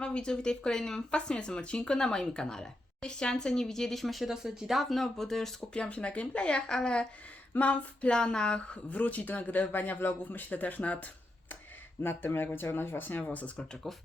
No widzów, witaj w kolejnym fascynującym odcinku na moim kanale. W tej ściance nie widzieliśmy się dosyć dawno, bo też skupiłam się na gameplayach, ale mam w planach wrócić do nagrywania vlogów, myślę też nad, nad tym, jak wyciągnąć właśnie włosy z kolczyków.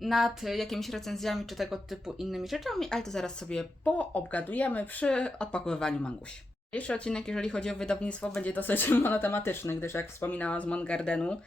Nad jakimiś recenzjami czy tego typu innymi rzeczami, ale to zaraz sobie poobgadujemy przy odpakowywaniu mangusi. Dzisiejszy odcinek, jeżeli chodzi o wydawnictwo, będzie dosyć monotematyczny, gdyż jak wspominałam z Mongardenu,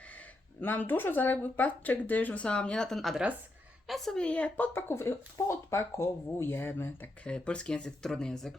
mam dużo zaległych paczek, gdyż wysłałam mnie na ten adres, więc sobie je podpakowu- podpakowujemy. Tak, e, polski język, trudny język.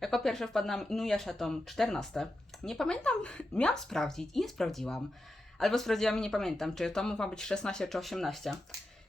Jako pierwsze wpadł nam Inuyasha tom 14. Nie pamiętam, miałam sprawdzić i nie sprawdziłam. Albo sprawdziłam i nie pamiętam, czy tomów ma być 16 czy 18.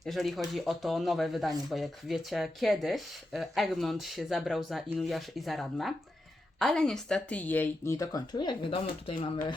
Jeżeli chodzi o to nowe wydanie, bo jak wiecie, kiedyś e, Egmont się zabrał za Inuyasha i za Radmę, ale niestety jej nie dokończył. Jak wiadomo, tutaj mamy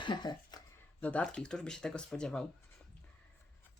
dodatki, któż by się tego spodziewał.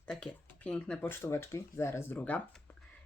Takie piękne pocztóweczki, zaraz druga.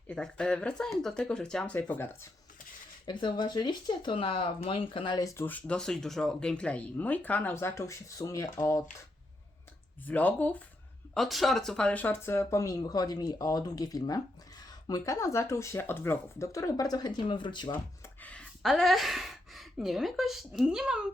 I tak, e, wracając do tego, że chciałam sobie pogadać. Jak zauważyliście, to na moim kanale jest duż, dosyć dużo gameplayi. Mój kanał zaczął się w sumie od vlogów, od shortsów, ale shorts pomijmy, chodzi mi o długie filmy. Mój kanał zaczął się od vlogów, do których bardzo chętnie bym wróciła. Ale nie wiem, jakoś nie mam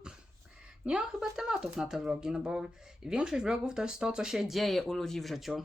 nie mam chyba tematów na te vlogi, no bo większość vlogów to jest to, co się dzieje u ludzi w życiu.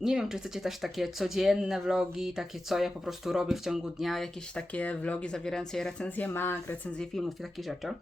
Nie wiem, czy chcecie też takie codzienne vlogi, takie co ja po prostu robię w ciągu dnia, jakieś takie vlogi zawierające recenzje mag, recenzje filmów i takie rzeczy.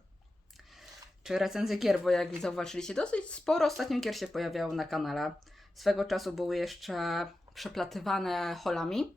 Czy recenzje gier, bo jak zauważyliście, dosyć sporo ostatnio gier się pojawiało na kanale. Swego czasu były jeszcze przeplatywane holami,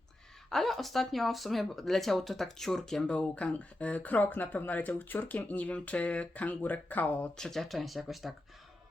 ale ostatnio w sumie leciało to tak ciurkiem. Był e, krok na pewno leciał ciurkiem i nie wiem, czy kangurek Kao, trzecia część jakoś tak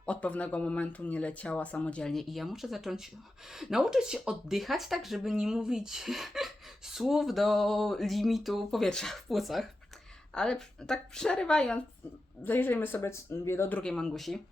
od pewnego momentu nie leciała samodzielnie i ja muszę zacząć nauczyć się oddychać tak, żeby nie mówić słów do limitu powietrza w płucach. Ale tak przerywając, zajrzyjmy sobie do drugiej mangusi.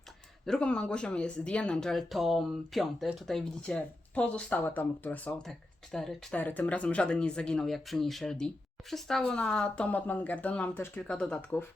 Drugą mangusią jest The Angel, tom piąty. Tutaj widzicie pozostałe tomy, które są, tak, cztery, cztery. Tym razem żaden nie zaginął, jak przy D. Przystało na tom od Mangarden, mam też kilka dodatków.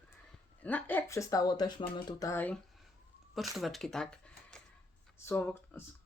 No, jak przystało, też mamy tutaj pocztóweczki, tak. Słowo,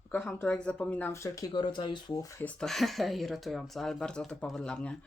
kocham to, jak zapominam wszelkiego rodzaju słów. Jest to irytujące, ale bardzo typowe dla mnie.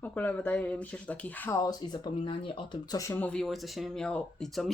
W ogóle wydaje mi się, że taki chaos i zapominanie o tym, co się mówiło i co się miało i co,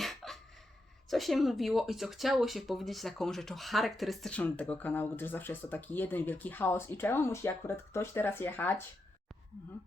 co się mówiło i co chciało się powiedzieć taką rzeczą charakterystyczną tego kanału, gdyż zawsze jest to taki jeden wielki chaos i czemu musi akurat ktoś teraz jechać? Mhm.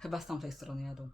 Chyba z tamtej strony jadą.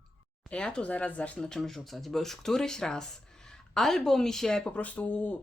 Ja tu zaraz zacznę czymś rzucać, bo już któryś raz albo mi się po prostu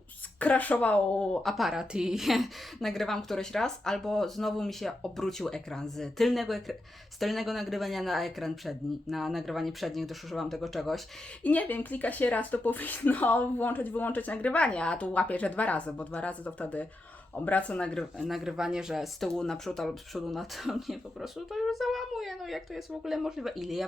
skraszował aparat i nagrywam któryś raz, albo znowu mi się obrócił ekran z tylnego, ekra- z tylnego nagrywania na ekran przedni, na nagrywanie przednie, gdyż używam tego czegoś. I nie wiem, klika się raz, to powinno włączyć, wyłączyć nagrywanie, a tu łapię, że dwa razy, bo dwa razy to wtedy obraca nagry- nagrywanie, że z tyłu na przód albo z przodu na tył mnie po prostu to już załamuje. No jak to jest w ogóle możliwe? Ile ja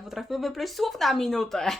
potrafię wypleść słów na minutę?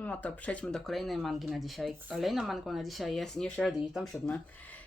Mimo to przejdźmy do kolejnej mangi na dzisiaj. Kolejną mangą na dzisiaj jest Initial D, tom siódmy.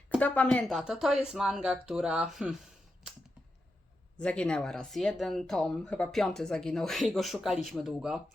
Kto pamięta, to to jest manga, która hmm, zaginęła raz. Jeden tom, chyba piąty zaginął i go szukaliśmy długo.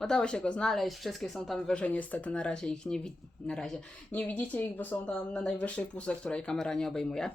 Udało się go znaleźć, wszystkie są tam wyżej, niestety na razie ich nie wi- na razie nie widzicie ich, bo są tam na najwyższej półce, której kamera nie obejmuje.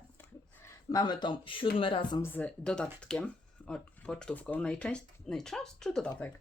Mamy tom siódmy razem z dodatkiem, o, pocztówką, najczęść, najczęstszy dodatek.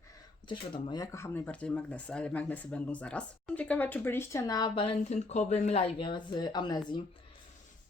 Chociaż wiadomo, ja kocham najbardziej magnesy, ale magnesy będą zaraz. Ciekawa, czy byliście na walentynkowym live z Amnezji.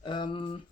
Um,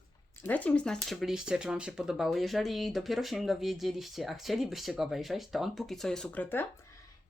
dajcie mi znać, czy byliście, czy Wam się podobało. Jeżeli dopiero się dowiedzieliście, a chcielibyście go obejrzeć, to on póki co jest ukryty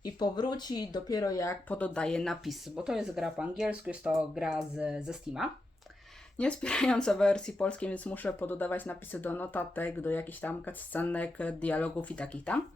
i powróci dopiero jak pododaje napisy, bo to jest gra po angielsku, jest to gra z, ze Steama. Nie wspierająca wersji polskiej, więc muszę pododawać napisy do notatek, do jakichś tam cutscenek, dialogów i takich tam.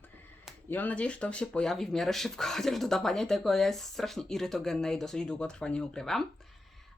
I mam nadzieję, że to się pojawi w miarę szybko, chociaż dodawanie tego jest strasznie irytogenne i dosyć długo trwa, nie ukrywam.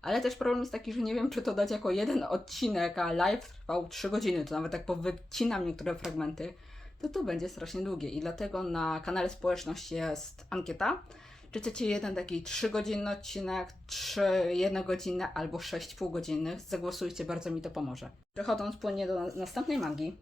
Ale też problem jest taki, że nie wiem, czy to dać jako jeden odcinek, a live trwał 3 godziny, to nawet jak powycinam niektóre fragmenty, to to będzie strasznie długie. I dlatego na kanale społeczności jest ankieta, czy chcecie jeden taki 3-godzinny odcinek, 3 jednogodzinne albo 6 półgodzinnych. Zagłosujcie, bardzo mi to pomoże. Przechodząc płynnie do na- następnej magii,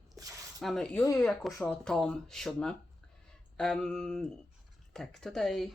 mamy Yu Yakusho tom 7. Em, tak, tutaj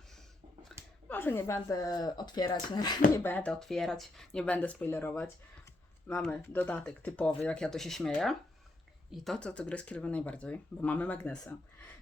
może nie będę otwierać, nie będę otwierać, nie będę spoilerować. mamy dodatek typowy, jak ja to się śmieję. I to, co do gry skierowane najbardziej, bo mamy magnesę.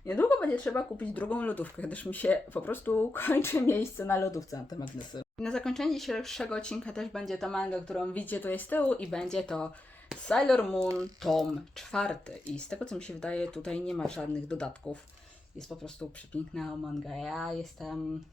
Niedługo będzie trzeba kupić drugą lodówkę, gdyż mi się po prostu kończy miejsce na lodówce na te magnesy. Na zakończenie dzisiejszego odcinka też będzie ta manga, którą widzicie tutaj z tyłu i będzie to Sailor Moon tom czwarty. I z tego co mi się wydaje, tutaj nie ma żadnych dodatków. Jest po prostu przepiękna manga. Ja jestem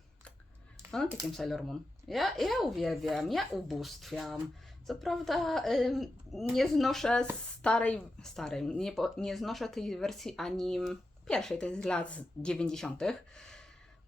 fanatykiem Sailor Moon. Ja, ja uwielbiam, ja ubóstwiam. Co prawda ym, nie znoszę starej, starej, nie, po, nie znoszę tej wersji anim pierwszej, to jest z lat 90.,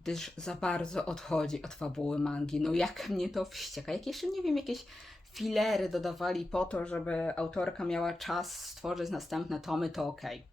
gdyż za bardzo odchodzi od fabuły mangi. No jak mnie to wścieka. Jak jeszcze, nie wiem, jakieś filery dodawali po to, żeby autorka miała czas stworzyć następne tomy, to okej.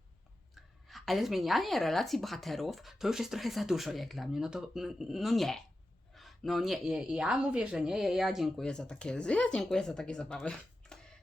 Ale zmienianie relacji bohaterów to już jest trochę za dużo jak dla mnie. No to, no, nie. No nie, ja- mówię, że nie, ja, dziękuję za takie, ja dziękuję za takie zabawy.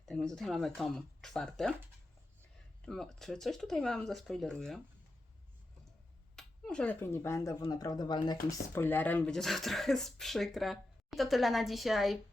Tak więc tutaj mamy tom czwarty. Czy coś tutaj wam zaspoileruję? Może lepiej nie będę, bo naprawdę walnę jakimś spoilerem będzie to trochę przykre. I to tyle na dzisiaj.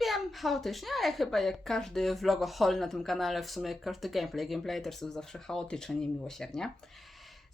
Wiem, chaotycznie, ale chyba jak każdy vlogohol na tym kanale, w sumie jak każdy gameplay. Gameplay też są zawsze chaotyczne, niemiłosiernie.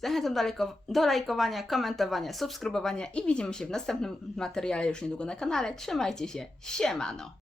Zachęcam do, do lajkowania, komentowania, subskrybowania i widzimy się w następnym materiale już niedługo na kanale. Trzymajcie się, siemano!